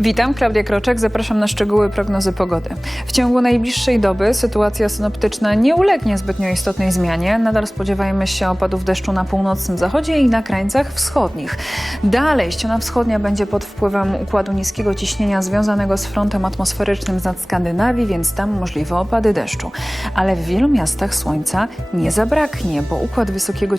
Witam, Klaudia Kroczek, zapraszam na szczegóły prognozy pogody. W ciągu najbliższej doby sytuacja synoptyczna nie ulegnie zbytnio istotnej zmianie. Nadal spodziewajmy się opadów deszczu na północnym zachodzie i na krańcach wschodnich. Dalej ściana wschodnia będzie pod wpływem układu niskiego ciśnienia związanego z frontem atmosferycznym z nad Skandynawii, więc tam możliwe opady deszczu. Ale w wielu miastach słońca nie zabraknie, bo układ wysokiego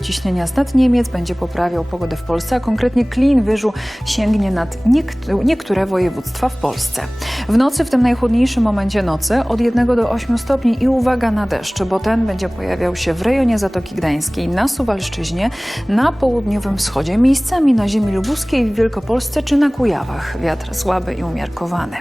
ciśnienia z nad Niemiec będzie poprawiał pogodę w Polsce, a konkretnie klin wyżu sięgnie nad niektó- niektóre województwa w Polsce. W nocy, w tym najchłodniejszym momencie nocy, od 1 do 8 stopni i uwaga na deszcz, bo ten będzie pojawiał się w rejonie Zatoki Gdańskiej, na Suwalszczyźnie, na południowym wschodzie, miejscami na ziemi lubuskiej, w Wielkopolsce czy na Kujawach. Wiatr słaby i umiarkowany.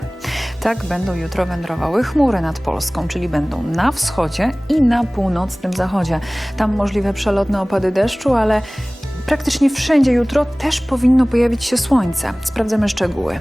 Tak będą jutro wędrowały chmury nad Polską, czyli będą na wschodzie i na północnym zachodzie. Tam możliwe przelotne opady deszczu, ale praktycznie wszędzie jutro też powinno pojawić się słońce. Sprawdzamy szczegóły.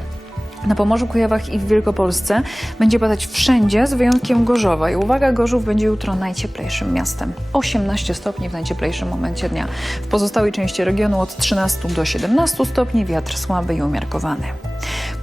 Na Pomorzu, Kujawach i w Wielkopolsce będzie padać wszędzie z wyjątkiem Gorzowa. I uwaga, Gorzów będzie jutro najcieplejszym miastem. 18 stopni w najcieplejszym momencie dnia. W pozostałej części regionu od 13 do 17 stopni, wiatr słaby i umiarkowany.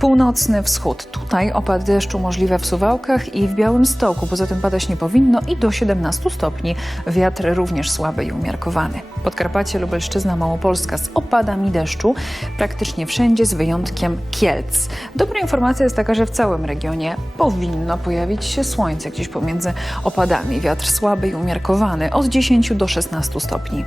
Północny wschód. Tutaj opady deszczu możliwe w Suwałkach i w Białymstoku. Poza tym padać nie powinno i do 17 stopni. Wiatr również słaby i umiarkowany. Podkarpacie, Lubelszczyzna, Małopolska z opadami deszczu praktycznie wszędzie z wyjątkiem Kielc. Dobra informacja jest taka, że w całym regionie powinno pojawić się słońce gdzieś pomiędzy opadami. Wiatr słaby i umiarkowany od 10 do 16 stopni.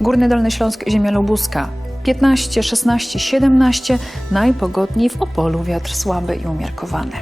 Górny Dolny Śląsk, ziemia lubuska 15, 16, 17, najpogodniej w Opolu wiatr słaby i umiarkowany.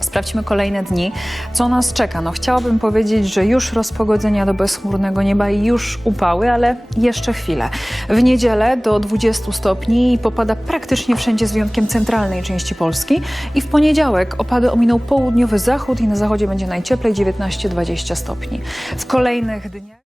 Sprawdźmy kolejne dni, co nas czeka. No chciałabym powiedzieć, że już rozpogodzenia do bezchmurnego nieba i już upały, ale jeszcze chwilę. W niedzielę do 20 stopni popada praktycznie wszędzie z wyjątkiem centralnej części Polski i w poniedziałek opady ominą południowy zachód i na zachodzie będzie najcieplej 19-20 stopni. W kolejnych dniach